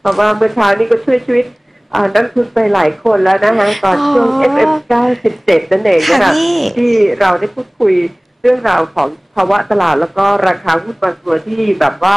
เพราะว่าเมื่อเช้านี้ก็ช่วยชีวิตอ่านักทุนไปหลายคนแล้วนะคะตอนช่วงอ๋อ FM 97นั่นเองนะคะค่ะพี่ที่เราได้พูดคุยเรื่องราวของภาวะตลาดแล้วก็ราคาหุ้นบางตัวที่แบบว่า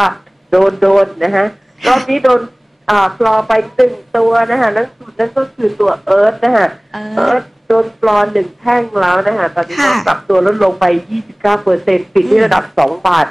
โดนโดนนะฮะรอบนี้โดนอ่าปลอไปตึงตัวนะคะนั่นสุดนั่นก็คือตัวเอิร์ธนะคะเอเอิอร์ธโดนปลอหนึ่งแท่งแล้วนะคะตอนนี้ก็ค่ะปรับตัวลดลงไป 29เปอร์เซ็นต์ปิดที่ระดับ 2 บาท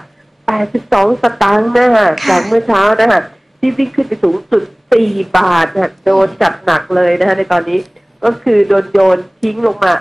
82 สตางค์นะคะค่ะจากเมื่อเช้านะคะ ที่วิ่งขึ้นไปสูงสุด 4 บาทนะคะโดนจัดหนักเลยนะคะในตอนนี้ก็คือโดนโยนทิ้งลงมา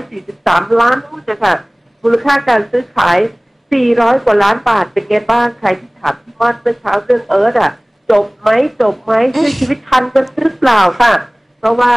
143 ล้านหุ้นนะคะมูลค่าการซื้อขาย 400 กว่าล้านบาท เป็นไงบ้าง ใครที่ถามที่ว่าเมื่อเช้าเรื่องเอิร์ธอะ จบไหมจบไหมช่วยชีวิตทันกันหรือเปล่าค่ะ เพราะว่า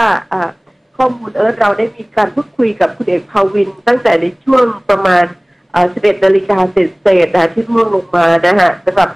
ข้อมูลเอิร์ธเราได้มีการพูดคุยกับคุณเอกภาวิน ตั้งแต่ในช่วงประมาณ11นาฬิกาเศษๆนะที่ร่วงลงมานะฮะสำหรับ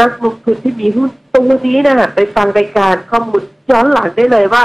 นักลงทุนที่มีหุ้นตัวนี้นะฮะไปฟังรายการข้อมูลย้อนหลังได้เลยว่า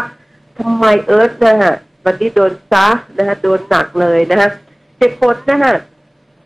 ทำไมเอิร์ธนะฮะวันนี้โดนซ้านะฮะโดนหนักเลยนะฮะเหตุผลนะฮะ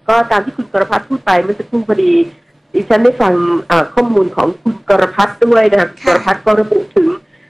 ก็ตามที่คุณกรพัฒน์พูดไปเมื่อสักครู่พอดีดิฉันได้ฟังข้อมูลของคุณกรพัฒน์ด้วยนะครับกรพัฒน์ก็ระบุถึง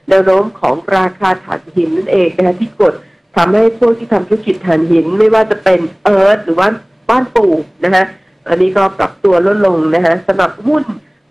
แนวโน้มของราคาถ่านหินนั่นเองนะคะที่กดทำให้พวกที่ทำธุรกิจถ่านหิน ไม่ว่าจะเป็นเอิร์ธหรือว่าบ้านปู่นะฮะอันนี้ก็ปรับตัวลดลงนะฮะสำหรับหุ้น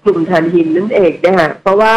กลุ่มถ่านหินนั่นเองนะฮะเพราะว่า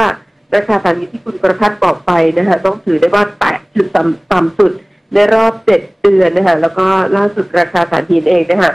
ราคาถ่านหินที่คุณกระพัฒน์บอกไปนะฮะต้องถือได้ว่าแตะจุดต่ำสุดในรอบเจ็ดเดือนนะฮะแล้วก็ล่าสุดราคาถ่านหินเองนะฮะ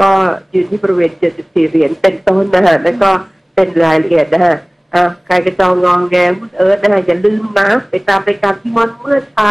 ก็อยู่ที่บริเวณ 74 เหรียญเป็นต้นนะฮะแล้วก็เป็นรายละเอียดนะฮะอะใครกระจองงองแงหุ้นเอิร์ธนะฮะอย่าลืมนะไปตามรายการที่มอนเมื่อเช้า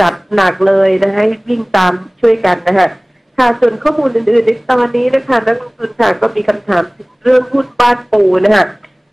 จัดหนักเลยนะฮะให้วิ่งตามช่วยกันนะฮะ ค่ะส่วนข้อมูลอื่นๆในตอนนี้นะคะนักลงทุนค่ะก็มีคำถามถึงเรื่องหุ้นบ้านปูนะฮะ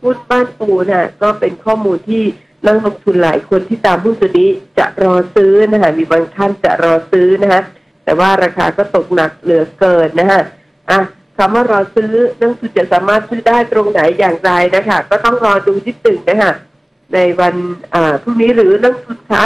หุ้นบ้านปูนะะก็เป็นข้อมูลที่นักลงทุนหลายคนที่ตามหุ้นตัวนี้จะรอซื้อนะฮะมีบางท่านจะรอซื้อนะฮะแต่ว่าราคาก็ตกหนักเหลือเกินนะฮะอะคำว่ารอซื้อนักลงทุนจะสามารถซื้อได้ตรงไหนอย่างไรนะคะก็ต้องรอดูที่ตึงนะคะในวันพรุ่งนี้หรือนักลงทุนคะ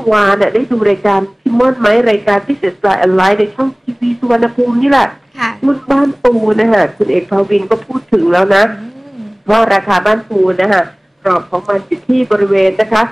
อวานเนี่ยได้ดูรายการพิมอนไหมรายการพิเศษสไลน์ออนไลน์ในช่องทีวีสุวรรณภูมินี่แหละค่ะหุ้นบ้านปูนะคะคุณเอกภาวินก็พูดถึงแล้วนะอืมว่าราคาบ้านปูนะคะกรอบของมันอยู่ที่บริเวณนะคะ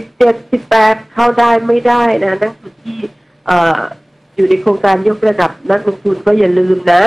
17 18เข้าได้ไม่ได้นะนักลงทุนที่เอ่ออยู่ในโครงการยกระดับนักลงทุนก็อย่าลืมนะ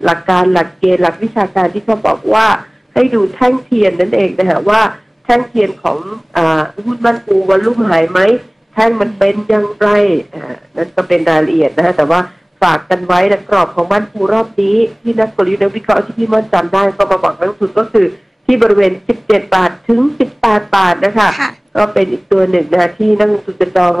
หลักการหลักเกณฑ์หลักวิชาการที่เขาบอกว่าให้ดูแท่งเทียนนั่นเองนะฮะว่าแท่งเทียนของอาหุ้นบ้านปูวันลุ่มหายไหมแท่งมันเป็นอย่างไรอ่านั่นก็เป็นรายละเอียดนะฮะแต่ว่าฝากกันไว้นะกรอบของบ้านปูรอบนี้ ที่นักกลยุทธ์นักวิเคราะห์ที่พี่ม่อนจำได้ก็มาบอกนักลงทุนก็คือที่บริเวณ 17 บาทถึง 18 บาทนะคะค่ะก็เป็นอีกตัวหนึ่งนะที่นักลงทุนจะจองง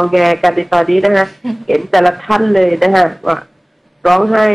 อแงกันในตอนนี้นะคะอืมเห็นแต่ละท่านเลยนะคะว่าร้องไห้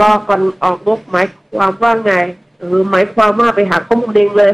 รอก่อนออกงบหมายความว่าไง เออหมายความว่าไปหาข้อมูลเองเลย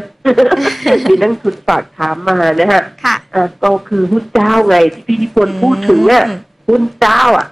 มีนักลงทุนฝากถามมานะฮะค่ะอะก็คือหุ้นเจ้าไงที่พี่นิพนธ์พูดถึงอะอืมหุ้นเจ้า อะ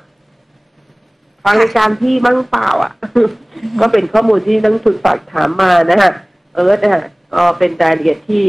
ฟังรายการพี่มั่งเปล่า อะ ก็เป็นข้อมูลที่นักลงทุนฝากถามมานะฮะเอิร์ธนะฮะก็เป็นรายละเอียดที่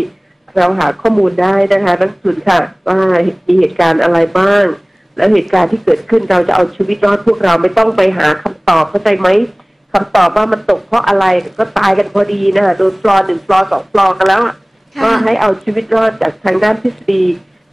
เราหาข้อมูลได้นะคะนักลงทุนค่ะ ว่ามีเหตุการณ์อะไรบ้าง แล้วเหตุการณ์ที่เกิดขึ้นเราจะเอาชีวิตรอดพวกเราไม่ต้องไปหาคำตอบเข้าใจไหม คำตอบว่ามันตกเพราะอะไรก็ตายกันพอดีนะคะโดนฟลอร์หนึ่งฟลอร์สองฟลอร์กันแล้วอะค่ะก็ให้เอาชีวิตรอดจากทางด้านทฤษฎี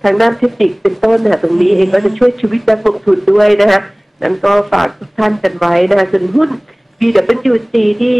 ทางด้านเทคนิคเป็นต้นนะตรงนี้เองก็จะช่วยชีวิตนักลงทุนด้วยนะคะนั้นก็ฝากทุกท่านกันไว้นะคะส่วนหุ้น BWG ที่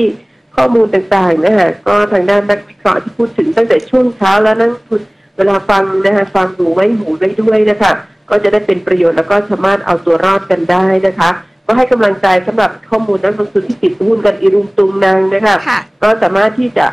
ข้อมูลต่างๆนะคะก็ทางด้านนักวิเคราะห์ที่พูดถึงตั้งแต่ช่วงเช้าแล้วนักลงทุนเวลาฟังนะคะฟังหูไว้หูไว้ด้วยนะคะก็จะได้เป็นประโยชน์แล้วก็สามารถเอาตัวรอดกันได้นะคะ ก็ให้กำลังใจสำหรับข้อมูลนักลงทุนที่ติดหุ้นกันอีรุงตุงนางนะคะค่ะก็สามารถที่จะ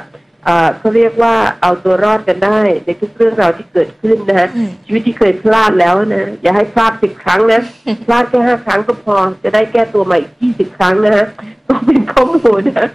เอ่อเขาเรียกว่าเอาตัวรอดกันได้ในทุกเรื่องราวที่เกิดขึ้นนะฮะอืมชีวิตที่เคยพลาดแล้วนะ อย่าให้พลาดสิบครั้งนะพลาดแค่ห้าครั้งก็พอจะได้แก้ตัวใหม่ยี่สิบครั้งนะฮะก็เป็นข้อมูลนะ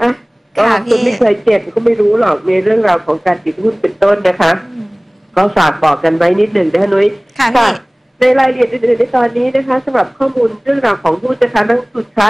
อะก็ค่ะคุณพี่ไม่เคยเจ็บก็ไม่รู้หรอกในเรื่องราวของการติดหุ้นเป็นต้นนะคะอืมก็ฝากบอกกันไว้นิดหนึ่งนะคะนุ้ยค่ะพี่ ในรายละเอียดอื่นๆในตอนนี้นะคะสำหรับข้อมูลเรื่องราวของหุ้นนะคะนักลงทุนคะ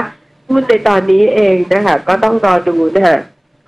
หุ้นในตอนนี้เองนะคะก็ต้องรอดูนะคะ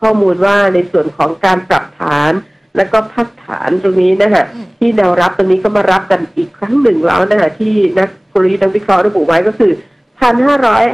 ข้อมูลว่าในส่วนของการปรับฐานแล้วก็พักฐานตรงนี้นะคะที่แนวรับตรงนี้ก็มารับกันอีกครั้งหนึ่งแล้วนะคะที่นักกลยุทธ์นักวิเคราะห์ระบุไว้ก็คือพันห้าร้อย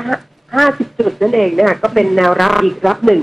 ห้าสิบจุดนั่นเองนะคะก็เป็นแนวรับอีกรับหนึ่ง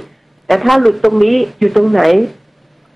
แต่ถ้าหลุดตรงนี้อยู่ตรงไหน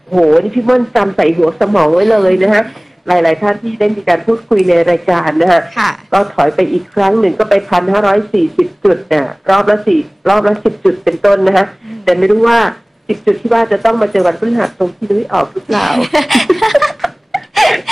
โหนี่พี่ม่อนจำใส่หัวสมองไว้เลยนะฮะ หลาย ๆ ท่านที่ได้มีการพูดคุยในรายการนะฮะค่ะ ก็ถอยไปอีกครั้งหนึ่งก็ไปพันห้าร้อยสี่สิบจุดเนี่ยรอบละสี่รอบละสิบจุดเป็นต้นนะฮะแต่ไม่รู้ว่าสิบจุดที่ว่าจะต้องมาเจอวันพฤหัสตรงที่นุ้ยออกหรือเปล่า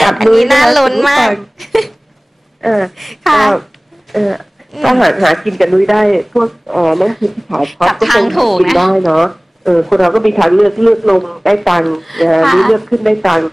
จับอันนุ้ยนี้น่าลุ้นมาก เออค่ะก็เออถ้าหาหากินกับนุ้ยได้ พวกเอ่อน้องพิมที่ขายท็อปจับก็คทางงถูกกินนะได้เนาะเออคนเราก็มีทางเลือกเลือกลงได้ตังค์นะฮะค่ะหรือเลือกขึ้นได้ตังค์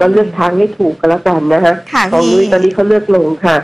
ก็เลือกทางให้ถูกกันแล้วกันนะฮะค่ะของพี่นุ้ยตอนนี้เขาเลือกลงค่ะ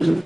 อืม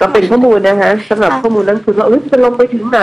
ก็เป็นข้อมูลนะคะสำหรับค่ะข้อมูลนักลงทุนว่าเอ้ยจะลงไปถึงไหน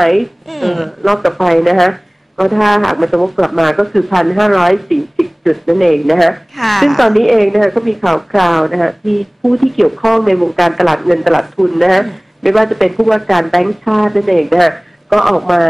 อืเอมอรอบต่อไปนะคะก็ถ้าหากมันจะวกกลับมาก็คือพันห้าร้อยสี่สิบจุดนั่นเองนะคะค่ะซึ่งตอนนี้เองนะคะก็มีข่าวคราวนะคะที่ผู้ที่เกี่ยวข้องในวงการตลาดเงินตลาดทุนนะฮะอืมไม่ว่าจะเป็นผู้ว่าการแบงก์ชาตินั่นเองนะคะก็ออกมา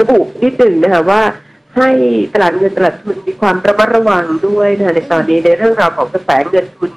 ระบุนิดหนึ่งนะคะว่า ให้ตลาดเงินตลาดทุนมีความระมัดระวังด้วยนะคะในตอนนี้ในเรื่องราวของกระแสเงินทุน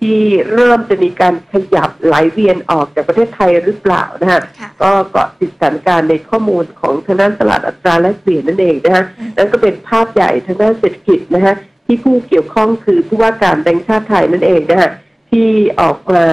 ที่เริ่มจะมีการขยับไหลเวียนออกจากประเทศไทยหรือเปล่านะคะค่ะก็เกาะติดสถานการณ์ในข้อมูลของทางด้านตลาดอัตราแลกเปลี่ยนนั่นเองนะคะอืมนั่นก็เป็นภาพใหญ่ทางด้านเศรษฐกิจนะคะที่ผู้เกี่ยวข้องคือผู้ว่าการแบงก์ชาติไทยนั่นเองนะคะที่ออกมา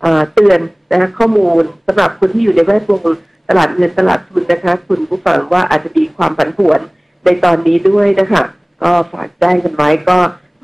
เอ่อเตือนนะคะข้อมูลสำหรับคนที่อยู่ในแวดวงตลาดเงินตลาดทุนนะคะ คุณผู้ฟังว่าอาจจะมีความผันผวน ในตอนนี้ด้วยนะคะ ก็ฝากแจ้งกันไว้ก็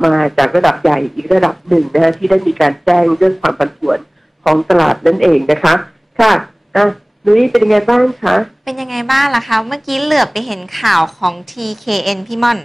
มาจากระดับใหญ่อีกระดับหนึ่งนะคะที่ได้มีการแจ้งเรื่องความผันผวนของตลาดนั่นเองนะคะ ค่ะอะนุ้ยเป็นยังไงบ้างคะเป็นยังไงบ้างล่ะคะ เมื่อกี้เหลือบไปเห็นข่าวของ TKN พี่ม่อน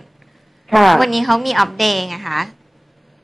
ค่ะ วันนี้เขามีอัปเดตไงคะ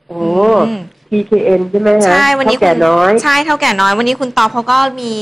โอ้อืม TKN ใช่ไหมฮะใช่วันนี้เท่าแก่คุณน้อย ใช่เท่าแก่น้อย วันนี้คุณตอบเขาก็มี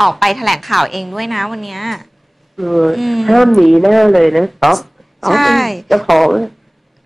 ออกไปแถลงข่าวเองด้วยนะวันเนี้ย เอออมห้ามหนีแน่เลยนะต๊อปต๊อปใช่ เจ้าของ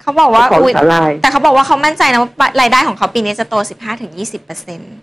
เขาบอกว่าเจ้าของอุ๊ยสาลายแต่เขาบอกว่าเขามั่นใจนะว่ารายได้ของเขาปีนี้จะโต 15-20%เปอร์เซ็นต์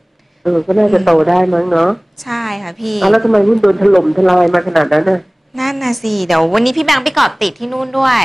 เออก็น่าจะโตได้มั้งเนาะใช่ค่ะพี่ เอาแล้วทำไมหุ้นโดนถล่มทลายมาขนาดนั้นน่ะ นั่นนะสิ เดี๋ยววันนี้พี่แบงค์ไปเกาะติดที่นู่นด้วย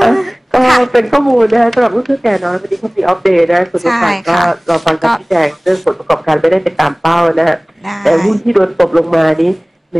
อะก็ เป็นข้อมูลนะสำหรับผู้ซื้อแก่น้อยวันนี้เขามีอัปเดตนะคุณผู้ฟังใช่ก็ค่ะเราฟังการชี้แจงเรื่องผลประกอบการไม่ได้ไปตามเป้านะฮะได้แต่หุ้นที่โดนตบลงมานี้แหม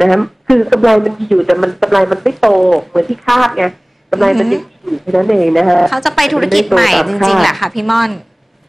นะครับคือกำไรมันมีอยู่แต่มันกำไรมันไม่โตเหมือนที่คาดไงกำไรมันยังมีอยู่แค่นั้นเองนะฮะเขาจะไปธุรกิจใหม่จริงๆแหละค่ะพี่ม่อน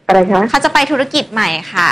อะไรคะเขาจะไปธุรกิจใหม่ค่ะ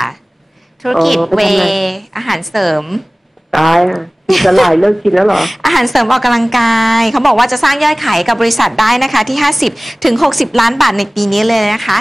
ธุรกิจอ๋อไปเวทำอะไรอาหารเสริมตายอะ กินสลายเลิกกินแล้วเหรอ อาหารเสริมออกกำลังกาย เขาบอกว่าจะสร้างยอดขายกับบริษัทได้นะคะที่50ถึง60ล้านบาทในปีนี้เลยนะคะ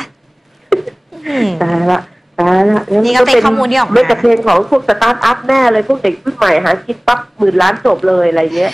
อืมตายละตายละงั้นี่ก็เป็นข้อมูลที่ออกมาไม่กระเพงของพวกสตาร์ทอัพแน่เลยพวกเด็กรุ่นใหม่หากินปั๊บหมื่นล้านจบเลยอะไรเงี้ย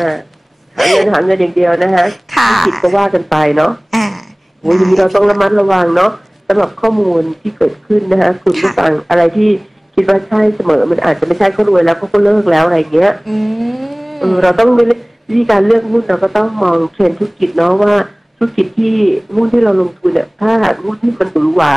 อ่าหาเงินหาเงินอย่างเดียวนะฮะค่ะผิดก็ว่ากันไปเนาะอ่าโอ้ยอย่างนี้เราต้องระมัดระวังเนาะสำหรับข้อมูลที่เกิดขึ้นนะฮะคุณผู้ค่ะฟังอะไรที่ คิดว่าใช่เสมอ มันอาจจะไม่ใช่เขารวยแล้วเขาก็เลิกแล้วอะไรเงี้ยอืเอมอเราต้องวิธีการเลือกหุ้นเราก็ต้องมองเทรนด์ธุรกิจเนาะว่าธุรกิจที่หุ้นที่เราลงทุนเนี่ยถ้าหากหุ้นที่มันหวือหวา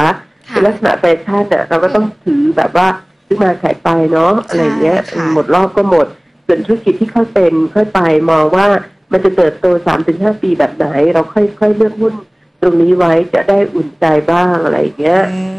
ค่ะเป็นลักษณะแฟชั่นเนี่ยเราก็ต้องถือแบบว่าซื้อมาขายไปเนาะอะไรเงี้ยค่ะหมดรอบก็หมดส่วนธุรกิจที่ค่อยเป็นค่อยไปมองว่ามันจะเติบโตสามถึงห้าปีแบบไหน เราค่อยๆเลือกหุ้นตรงนี้ไว้จะได้อุ่นใจบ้างอะไรเงี้ยอืมอืม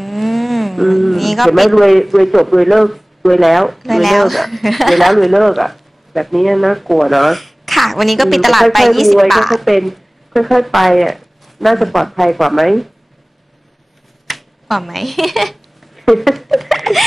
นี่ก็เห็นไหมเป็นรวยรวยจบรวยเลิกรวยแล้วรวยแล้วเกอะรวยแล้วรวยเลิกอะ แบบนี้น่ากลัวเนาะค่ะ วันนี้ก็ปิดตลาดไปค่อยๆ20รวยบาทค่อยๆเป็นค่อยๆไปอะน่าจะปลอดภัยกว่าไหมกว่าไหม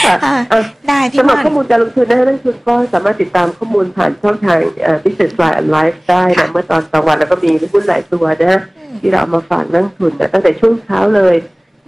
ค่ะค่ะอะได้พี่สำหม่รับอนข้อมูลการลงทุนนะฮะนักลงทุนก็สามารถติดตามข้อมูลผ่านช่องทางเอ่อ Business Line and Live ได้ค่ะนะเมื่อตอนกลางวันแล้วก็มีหุ้นหลายตัวนะฮะอืมที่เราเอามาฝากนักลงทุนนะตั้งแต่ช่วงเช้าเลย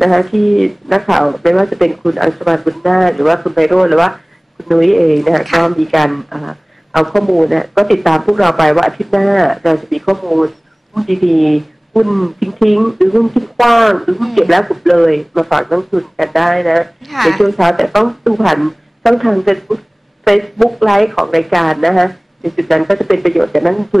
นะคะที่นักข่าวไม่ว่าจะเป็นคุณอังสมานบุญนาถหรือว่าคุณไพโรจน์หรือว่าคุณนุ้ยเองนะคะก็มีการอ่าเอาข้อมูลนะก็ติดตามพวกเราไปว่าอาทิตย์หน้าเราจะมีข้อมูลหุ้นดีๆหุ้นทิ้งๆหรือหุ้นทิ้งกว้างหรือหุ้นเก็บแล้วเกุบเลย มาฝากนักลงทุนกันได้นะค่ะในช่วงเช้าแต่ต้องดูผ่านช่องทาง Facebook Facebook ไลฟ์ของรายการนะฮะในจุดนั้นก็จะเป็นประโยชน์กับนักลงทุ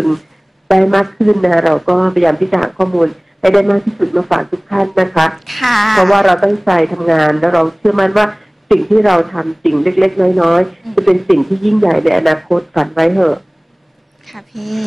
นได้มากขึ้นนะเราก็พยายามที่จะหาข้อมูล ให้ได้มากที่สุดมาฝากทุกท่านนะคะค่ะเพราะว่าเราตั้งใจทำงานแล้วเราเชื่อมั่นว่าสิ่งที่เราทำสิ่งเล็ก ๆ น้อยอืมๆจะเป็นสิ่งที่ยิ่งใหญ่ในอนาคตฝันไว้เถอะ ค่ะพี่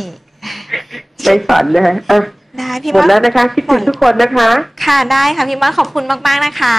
ไม่ฝันนะฮะอะได้พี่หมม่ดอนแล้วนะคะ คิดถึงทุกคนนะคะ ค่ะได้ค่ะพี่ม่อนขอบคุณมากๆนะคะ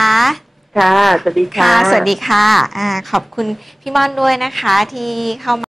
ค่ะ สวัสดีค่ะค่ะสวัสดีค่ะอ่าขอบคุณพี่ม่อนด้วยนะคะที่เข้ามา